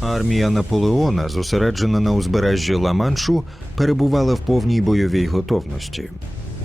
Армія Наполеона, зосереджена на узбережжі Ла-Маншу, перебувала в повній бойовій готовності.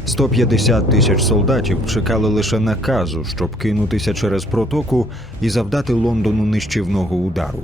150 тисяч солдатів чекали лише наказу, щоб кинутися через протоку і завдати Лондону нищівного удару.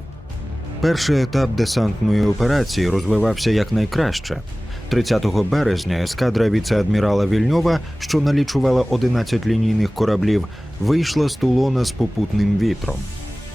Перший етап десантної операції розвивався якнайкраще. 30 березня ескадра віце-адмірала Вільньова, що налічувала 11 лінійних кораблів, вийшла з Тулона з попутним вітром.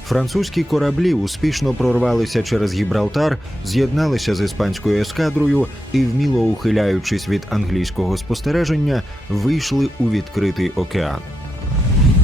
Французькі кораблі успішно прорвалися через Гібралтар, з'єдналися з іспанською ескадрою і, вміло ухиляючись від англійського спостереження, вийшли у відкритий океан.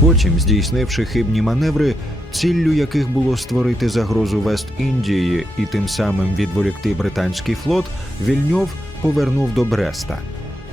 Потім, здійснивши хибні маневри, ціллю яких було створити загрозу Вест-Індії і тим самим відволікти британський флот, Вільньов повернув до Бреста.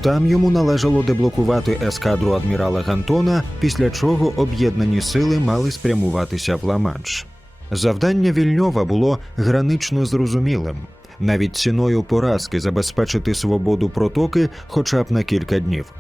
Там йому належало деблокувати ескадру адмірала Гантона, після чого об'єднані сили мали спрямуватися в Ла-Манш. Завдання Вільньова було гранично зрозумілим. Навіть ціною поразки забезпечити свободу протоки хоча б на кілька днів.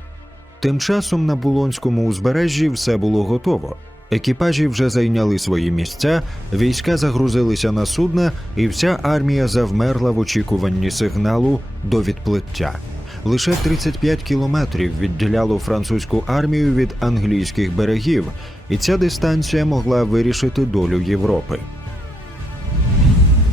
Тим часом на Булонському узбережжі все було готово. Екіпажі вже зайняли свої місця, війська загрузилися на судна, і вся армія завмерла в очікуванні сигналу до відплиття. Лише 35 кілометрів відділяло французьку армію від англійських берегів, і ця дистанція могла вирішити долю Європи.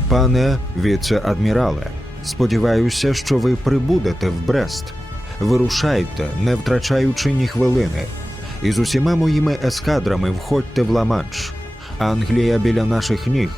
Пане віце-адмірале, сподіваюся, що ви прибудете в Брест. Вирушайте, не втрачаючи ні хвилини. І з усіма моїми ескадрами входьте в Ла-Манш. Англія біля наших ніг.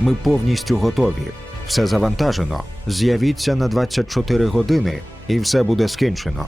Ми повністю готові. Все завантажено. З'явіться на 24 години, і все буде скінчено.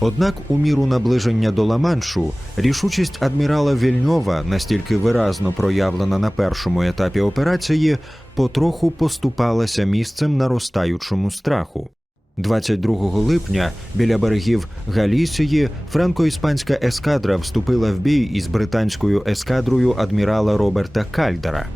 Однак, у міру наближення до Ла-Маншу, рішучість адмірала Вільньова, настільки виразно проявлена на першому етапі операції, потроху поступалася місцем наростаючому страху. 22 липня біля берегів Галісії франко-іспанська ескадра вступила в бій із британською ескадрою адмірала Роберта Кальдера.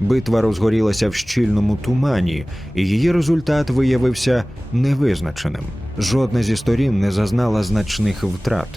Битва розгорілася в щільному тумані, і її результат виявився невизначеним. Жодна зі сторін не зазнала значних втрат.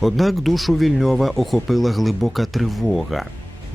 Однак душу Вільньова охопила глибока тривога.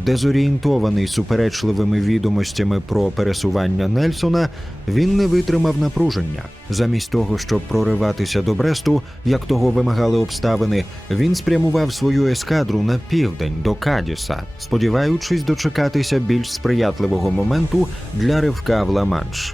Дезорієнтований суперечливими відомостями про пересування Нельсона, він не витримав напруження. Замість того, щоб прориватися до Бресту, як того вимагали обставини, він спрямував свою ескадру на південь до Кадіса, сподіваючись дочекатися більш сприятливого моменту для ривка в Ла-Манш.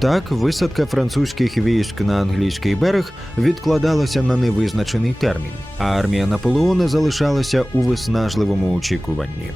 Так, висадка французьких військ на англійський берег відкладалася на невизначений термін, а армія Наполеона залишалася у виснажливому очікуванні.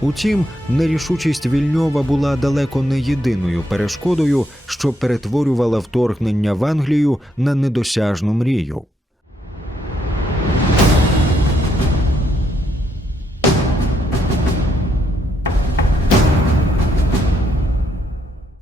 Утім, нерішучість Вільньова була далеко не єдиною перешкодою, що перетворювала вторгнення в Англію на недосяжну мрію.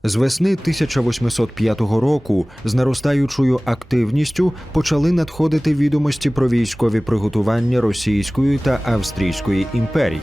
З весни 1805 року з наростаючою активністю почали надходити відомості про військові приготування Російської та Австрійської імперій.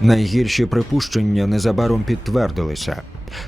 Найгірші припущення незабаром підтвердилися.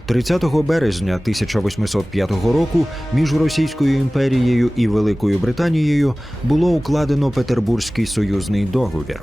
30 березня 1805 року між Російською імперією і Великою Британією було укладено Петербурзький союзний договір.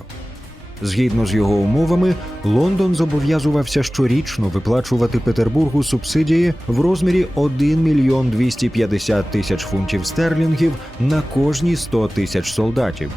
Згідно з його умовами, Лондон зобов'язувався щорічно виплачувати Петербургу субсидії в розмірі 1 мільйон 250 тисяч фунтів стерлінгів на кожні 100 тисяч солдатів.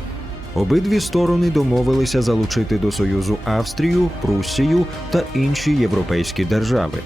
Обидві сторони домовилися залучити до союзу Австрію, Пруссію та інші європейські держави.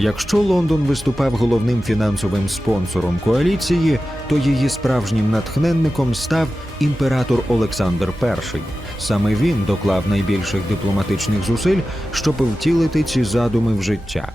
Якщо Лондон виступав головним фінансовим спонсором коаліції, то її справжнім натхненником став імператор Олександр І. Саме він доклав найбільших дипломатичних зусиль, щоб втілити ці задуми в життя.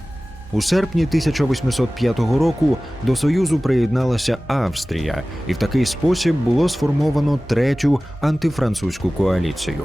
У серпні 1805 року до Союзу приєдналася Австрія, і в такий спосіб було сформовано третю антифранцузьку коаліцію.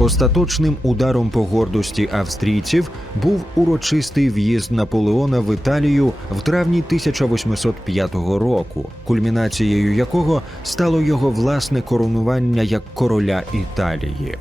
Остаточним ударом по гордості австрійців був урочистий в'їзд Наполеона в Італію в травні 1805 року, кульмінацією якого стало його власне коронування як короля Італії.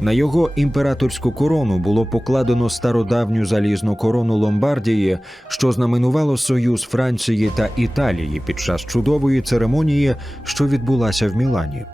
На його імператорську корону було покладено стародавню залізну корону Ломбардії, що знаменувало союз Франції та Італії під час чудової церемонії, що відбулася в Мілані.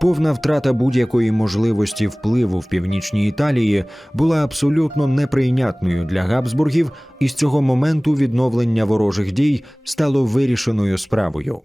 Повна втрата будь-якої можливості впливу в північній Італії була абсолютно неприйнятною для Габсбургів, і з цього моменту відновлення ворожих дій стало вирішеною справою.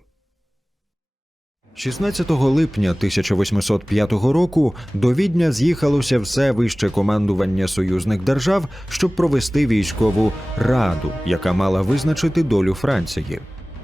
16 липня 1805 року до Відня з'їхалося все вище командування союзних держав, щоб провести військову раду, яка мала визначити долю Франції.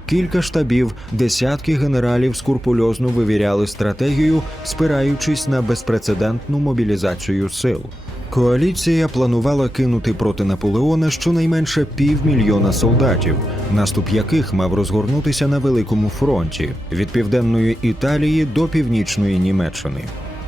Кілька штабів, десятки генералів скрупульозно вивіряли стратегію, спираючись на безпрецедентну мобілізацію сил. Коаліція планувала кинути проти Наполеона щонайменше півмільйона солдатів, наступ яких мав розгорнутися на великому фронті від південної Італії до північної Німеччини.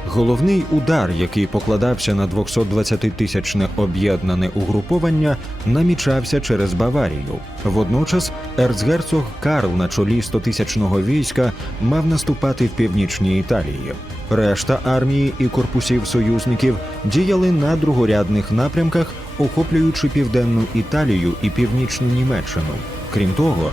Головний удар, який покладався на 220-тисячне об'єднане угруповання, намічався через Баварію. Водночас ерцгерцог Карл на чолі 100-тисячного війська мав наступати в північній Італії. Решта армії і корпусів союзників діяли на другорядних напрямках, охоплюючи південну Італію і північну Німеччину. Крім того,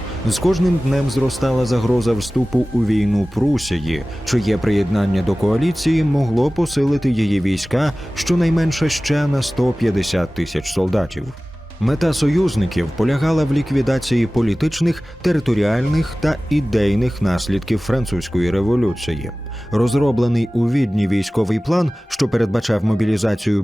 з кожним днем зростала загроза вступу у війну Прусії, чиє приєднання до коаліції могло посилити її війська щонайменше ще на 150 тисяч солдатів. Мета союзників полягала в ліквідації політичних, територіальних та ідейних наслідків французької революції. Розроблений у відні військовий план, що передбачав мобілізацію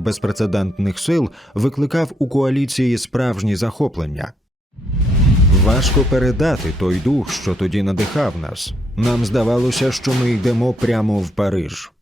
безпрецедентних сил, викликав у коаліції справжні захоплення. Важко передати той дух, що тоді надихав нас. Нам здавалося, що ми йдемо прямо в Париж.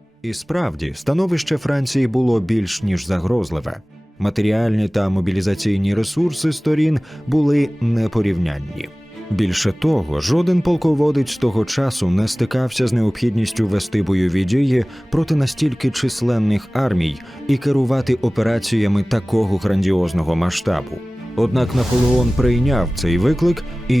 І справді, становище Франції було більш ніж загрозливе. Матеріальні та мобілізаційні ресурси сторін були непорівнянні. Більше того, жоден полководець того часу не стикався з необхідністю вести бойові дії проти настільки численних армій і керувати операціями такого грандіозного масштабу. Однак Наполеон прийняв цей виклик, і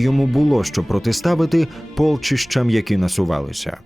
йому було що протиставити полчищам, які насувалися.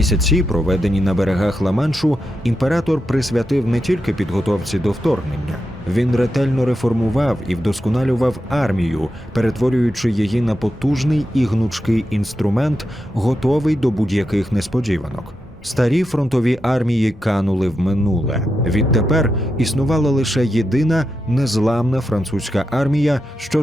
Місяці, проведені на берегах Ла-Маншу, імператор присвятив не тільки підготовці до вторгнення. Він ретельно реформував і вдосконалював армію, перетворюючи її на потужний і гнучкий інструмент, готовий до будь-яких несподіванок. Старі фронтові армії канули в минуле. Відтепер існувала лише єдина незламна французька армія, що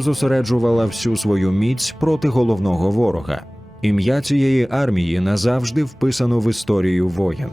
зосереджувала всю свою міць проти головного ворога. Ім'я цієї армії назавжди вписано в історію воєн.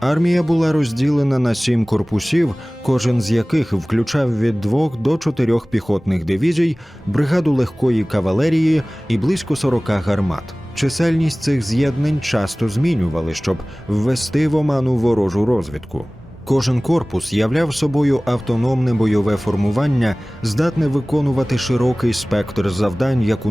Армія була розділена на сім корпусів, кожен з яких включав від двох до чотирьох піхотних дивізій, бригаду легкої кавалерії і близько 40 гармат. Чисельність цих з'єднань часто змінювали, щоб ввести в оману ворожу розвідку. Кожен корпус являв собою автономне бойове формування, здатне виконувати широкий спектр завдань як у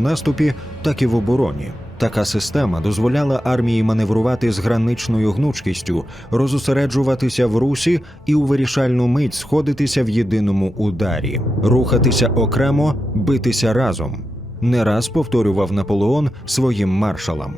наступі, так і в обороні. Така система дозволяла армії маневрувати з граничною гнучкістю, розосереджуватися в русі і у вирішальну мить сходитися в єдиному ударі, рухатися окремо, битися разом. Не раз повторював Наполеон своїм маршалам.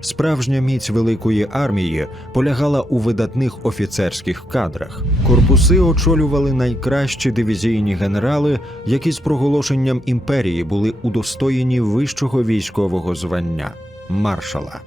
Справжня міць великої армії полягала у видатних офіцерських кадрах. Корпуси очолювали найкращі дивізійні генерали, які з проголошенням імперії були удостоєні вищого військового звання маршала.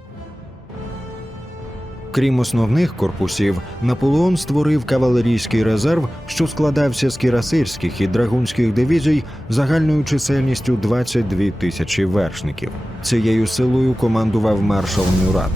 Крім основних корпусів, Наполеон створив кавалерійський резерв, що складався з кірасирських і драгунських дивізій загальною чисельністю 22 тисячі вершників. Цією силою командував маршал Мюрат.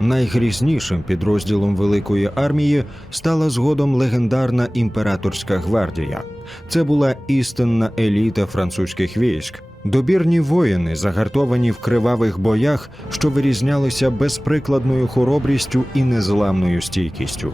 Найгрізнішим підрозділом великої армії стала згодом легендарна імператорська гвардія. Це була істинна еліта французьких військ. Добірні воїни, загартовані в кривавих боях, що вирізнялися безприкладною хоробрістю і незламною стійкістю.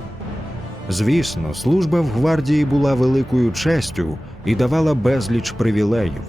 Звісно, служба в гвардії була великою честю і давала безліч привілеїв.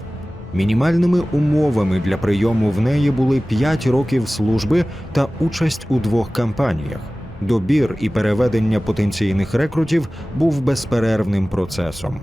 Мінімальними умовами для прийому в неї були 5 років служби та участь у двох кампаніях. Добір і переведення потенційних рекрутів був безперервним процесом.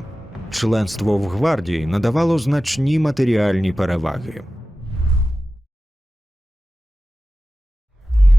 Членство в гвардії надавало значні матеріальні переваги.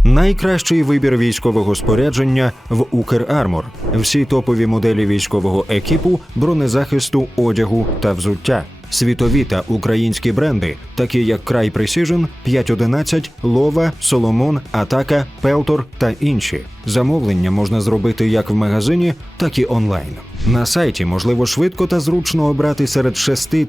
Найкращий вибір військового спорядження в Укрармор. Всі топові моделі військового екіпу, бронезахисту, одягу та взуття. Світові та українські бренди, такі як Край Precision, 511, Лова, Соломон, Атака, Пелтор та інші. Замовлення можна зробити як в магазині, так і онлайн. На сайті можливо швидко та зручно обрати серед 6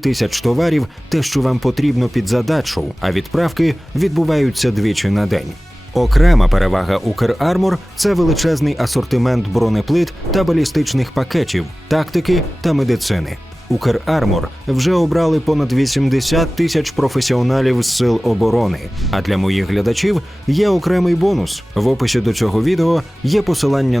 тисяч товарів те, що вам потрібно під задачу, а відправки відбуваються двічі на день. Окрема перевага Укрармор – це величезний асортимент бронеплит та балістичних пакетів, тактики та медицини. Укрармор вже обрали понад 80 тисяч професіоналів з сил оборони. А для моїх глядачів є окремий бонус. В описі до цього відео є посилання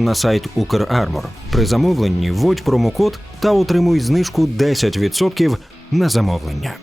на сайт Укрармор. При замовленні вводь промокод та отримуй знижку 10% на замовлення.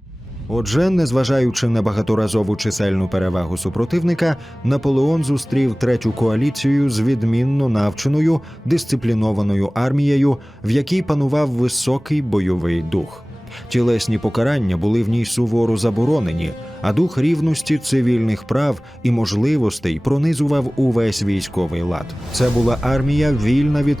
Отже, незважаючи на багаторазову чисельну перевагу супротивника, Наполеон зустрів третю коаліцію з відмінно навченою дисциплінованою армією, в якій панував високий бойовий дух. Тілесні покарання були в ній суворо заборонені, а дух рівності цивільних прав і можливостей пронизував увесь військовий лад. Це була армія вільна від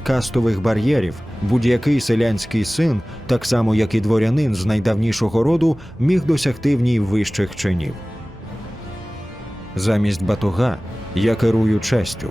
кастових бар'єрів. Будь-який селянський син, так само як і дворянин з найдавнішого роду, міг досягти в ній вищих чинів. Замість батога я керую честю.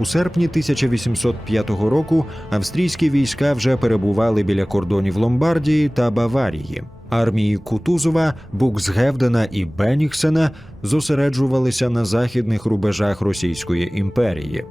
У серпні 1805 року австрійські війська вже перебували біля кордонів Ломбардії та Баварії. Армії Кутузова, Буксгевдена і Бенігсена зосереджувалися на західних рубежах Російської імперії.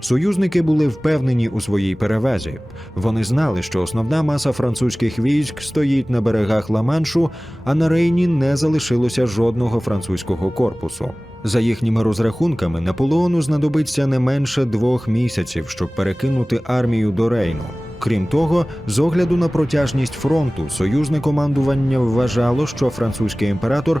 Союзники були впевнені у своїй перевазі. Вони знали, що основна маса французьких військ стоїть на берегах Ла-Маншу, а на Рейні не залишилося жодного французького корпусу. За їхніми розрахунками, Наполеону знадобиться не менше двох місяців, щоб перекинути армію до Рейну. Крім того, з огляду на протяжність фронту, союзне командування вважало, що французький імператор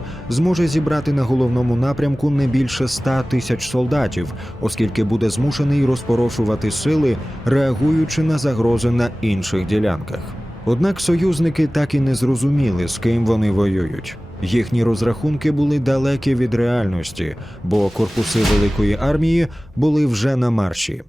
зможе зібрати на головному напрямку не більше ста тисяч солдатів, оскільки буде змушений розпорошувати сили, реагуючи на загрози на інших ділянках. Однак союзники так і не зрозуміли, з ким вони воюють. Їхні розрахунки були далекі від реальності, бо корпуси великої армії були вже на марші.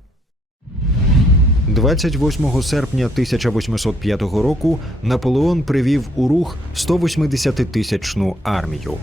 28 серпня 1805 року Наполеон привів у рух 180-тисячну армію.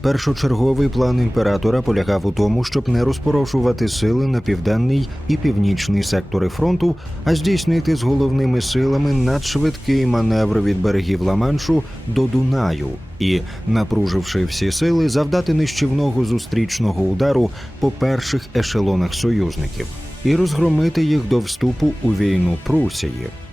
Першочерговий план імператора полягав у тому, щоб не розпорошувати сили на південний і північний сектори фронту, а здійснити з головними силами надшвидкий маневр від берегів Ла-Маншу до Дунаю і, напруживши всі сили, завдати нищівного зустрічного удару по перших ешелонах союзників і розгромити їх до вступу у війну Прусії.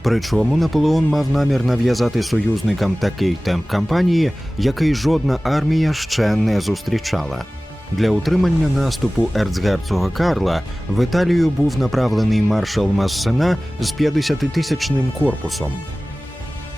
Причому Наполеон мав намір нав'язати союзникам такий темп кампанії, який жодна армія ще не зустрічала. Для утримання наступу ерцгерцога Карла в Італію був направлений маршал Массена з 50-тисячним корпусом.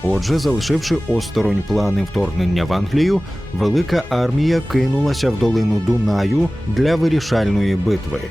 Отже, залишивши осторонь плани вторгнення в Англію, велика армія кинулася в долину Дунаю для вирішальної битви.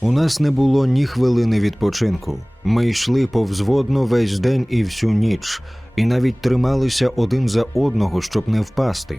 У нас не було ні хвилини відпочинку. Ми йшли повзводно весь день і всю ніч, і навіть трималися один за одного, щоб не впасти.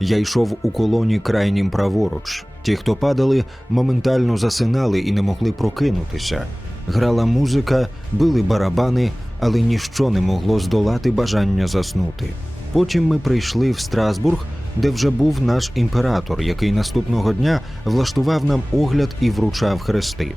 Я йшов у колоні крайнім праворуч. Ті, хто падали, моментально засинали і не могли прокинутися. Грала музика, били барабани, але ніщо не могло здолати бажання заснути. Потім ми прийшли в Страсбург, де вже був наш імператор, який наступного дня влаштував нам огляд і вручав хрести.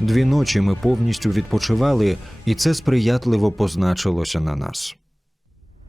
Дві ночі ми повністю відпочивали, і це сприятливо позначилося на нас.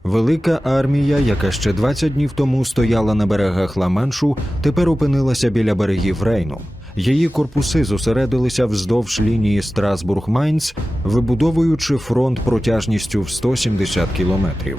Велика армія, яка ще 20 днів тому стояла на берегах Ла-Маншу, тепер опинилася біля берегів Рейну. Її корпуси зосередилися вздовж лінії Страсбург-Майнц, вибудовуючи фронт протяжністю в 170 кілометрів.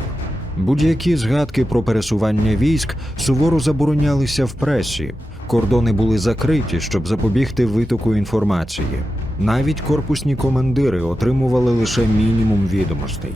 Будь-які згадки про пересування військ суворо заборонялися в пресі. Кордони були закриті, щоб запобігти витоку інформації. Навіть корпусні командири отримували лише мінімум відомостей.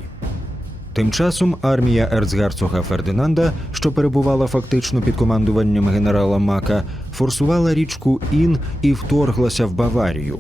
Тим часом армія ерцгерцога Фердинанда, що перебувала фактично під командуванням генерала Мака, форсувала річку Ін і вторглася в Баварію.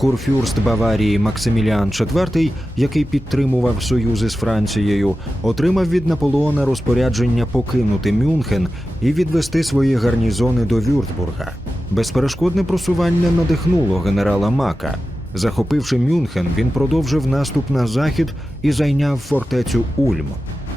Курфюрст Баварії Максиміліан IV, який підтримував союзи з Францією, отримав від Наполеона розпорядження покинути Мюнхен і відвести свої гарнізони до Вюртбурга. Безперешкодне просування надихнуло генерала Мака. Захопивши Мюнхен, він продовжив наступ на захід і зайняв фортецю Ульм.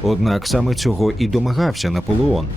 Однак саме цього і домагався Наполеон.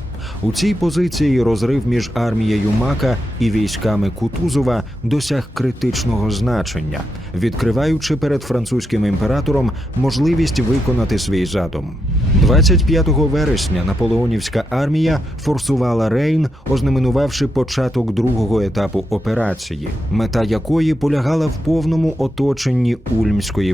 У цій позиції розрив між армією Мака і військами Кутузова досяг критичного значення, відкриваючи перед французьким імператором можливість виконати свій задум. 25 вересня наполеонівська армія форсувала Рейн, ознаменувавши початок другого етапу операції, мета якої полягала в повному оточенні ульмської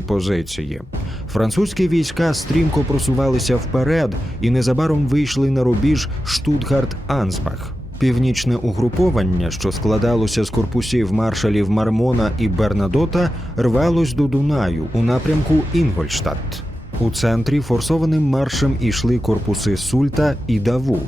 позиції. Французькі війська стрімко просувалися вперед і незабаром вийшли на рубіж Штутгарт-Ансбах. Північне угруповання, що складалося з корпусів маршалів Мармона і Бернадота, рвалось до Дунаю у напрямку Інгольштадт. У центрі форсованим маршем ішли корпуси Сульта і Даву.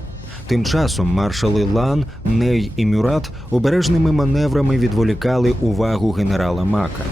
Тим часом маршали Лан, Ней і Мюрат обережними маневрами відволікали увагу генерала Мака.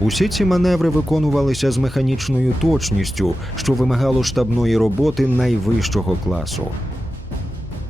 Усі ці маневри виконувалися з механічною точністю, що вимагало штабної роботи найвищого класу.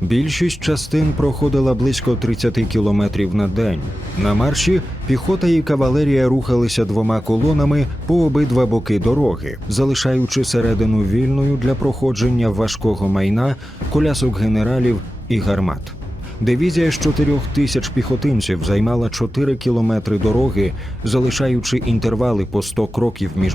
Більшість частин проходила близько 30 кілометрів на день. На марші піхота і кавалерія рухалися двома колонами по обидва боки дороги, залишаючи середину вільною для проходження важкого майна, колясок генералів і гармат. Дивізія з чотирьох тисяч піхотинців займала 4 кілометри дороги, залишаючи інтервали по 100 кроків між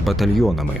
батальйонами.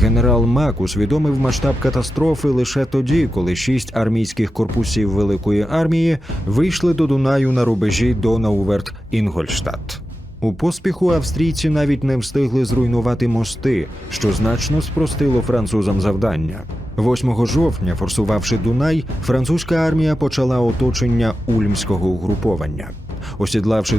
Генерал Мак усвідомив масштаб катастрофи лише тоді, коли шість армійських корпусів Великої армії вийшли до Дунаю на рубежі Донауверт Інгольштадт. У поспіху австрійці навіть не встигли зруйнувати мости, що значно спростило французам завдання. 8 жовтня, форсувавши Дунай, французька армія почала оточення ульмського угруповання. Осідлавши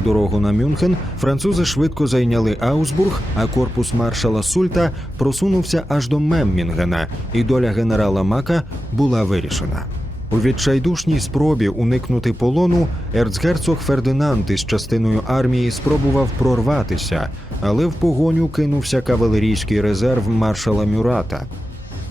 дорогу на Мюнхен, французи швидко зайняли Аусбург, а корпус маршала Сульта просунувся аж до Меммінгена, і доля генерала Мака була вирішена. У відчайдушній спробі уникнути полону ерцгерцог Фердинанд із частиною армії спробував прорватися, але в погоню кинувся кавалерійський резерв маршала Мюрата.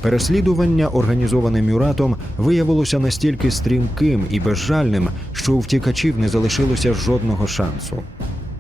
Переслідування, організоване Мюратом, виявилося настільки стрімким і безжальним, що у втікачів не залишилося жодного шансу.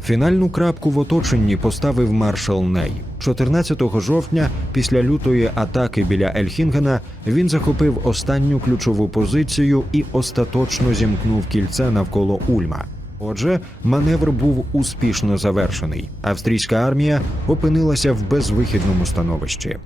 Фінальну крапку в оточенні поставив маршал Ней. 14 жовтня, після лютої атаки біля Ельхінгена, він захопив останню ключову позицію і остаточно зімкнув кільце навколо Ульма. Отже, маневр був успішно завершений. Австрійська армія опинилася в безвихідному становищі.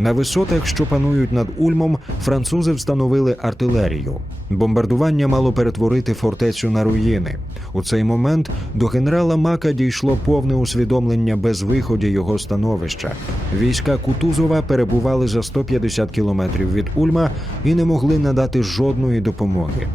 На висотах, що панують над Ульмом, французи встановили артилерію. Бомбардування мало перетворити фортецю на руїни. У цей момент до генерала Мака дійшло повне усвідомлення безвиході його становища. Війська Кутузова перебували за 150 кілометрів від Ульма і не могли надати жодної допомоги.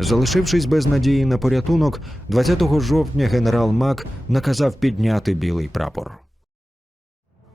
Залишившись без надії на порятунок, 20 жовтня генерал Мак наказав підняти білий прапор.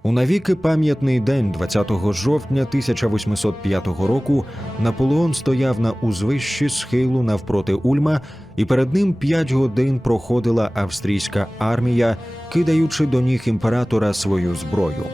У навіки пам'ятний день 20 жовтня 1805 року Наполеон стояв на узвищі схилу навпроти Ульма, і перед ним п'ять годин проходила австрійська армія, кидаючи до ніг імператора свою зброю.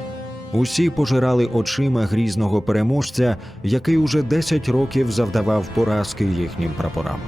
Усі пожирали очима грізного переможця, який уже 10 років завдавав поразки їхнім прапорам.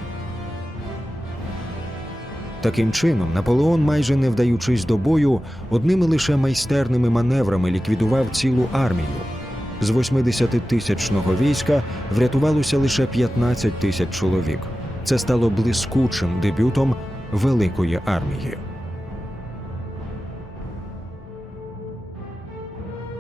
Таким чином, Наполеон, майже не вдаючись до бою, одними лише майстерними маневрами ліквідував цілу армію. З 80-тисячного війська врятувалося лише 15 тисяч чоловік. Це стало блискучим дебютом великої армії.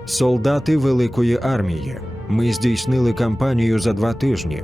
Солдати великої армії. Ми здійснили кампанію за два тижні.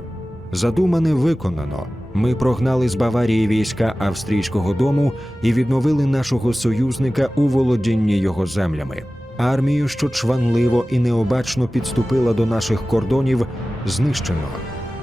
Задумане виконано. Ми прогнали з Баварії війська австрійського дому і відновили нашого союзника у володінні його землями. Армію, що чванливо і необачно підступила до наших кордонів, знищено.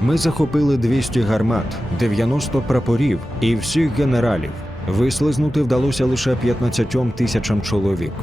Ми захопили 200 гармат, 90 прапорів і всіх генералів. Вислизнути вдалося лише 15 тисячам чоловік.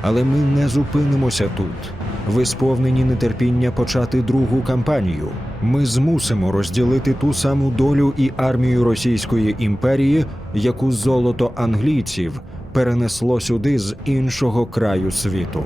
Але ми не зупинимося тут. Ви сповнені нетерпіння почати другу кампанію. Ми змусимо розділити ту саму долю і армію Російської імперії, яку золото англійців, перенесло сюди з іншого краю світу.